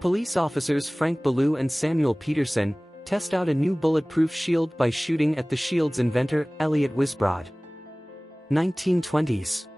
Police officers Frank Ballou and Samuel Peterson test out a new bulletproof shield by shooting at the shield's inventor, Elliot Wisbrod. 1920s.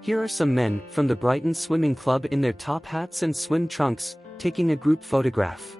Here are some men from the Brighton Swimming Club in their top hats and swim trunks, taking a group photograph.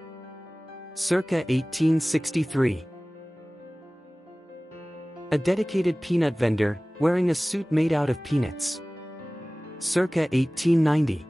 Circa 1863. A dedicated peanut vendor, wearing a suit made out of peanuts. Circa 1890.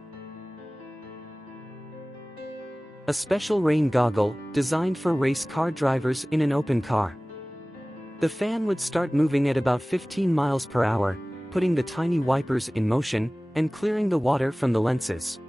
A special rain goggle, designed for race car drivers in an open car. The fan would start moving at about 15 miles per hour, putting the tiny wipers in motion, and clearing the water from the lenses.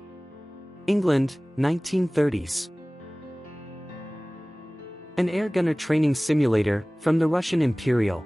England, 1930s. An airgunner training simulator, from the Russian Imperial.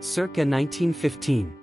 Circa 1915.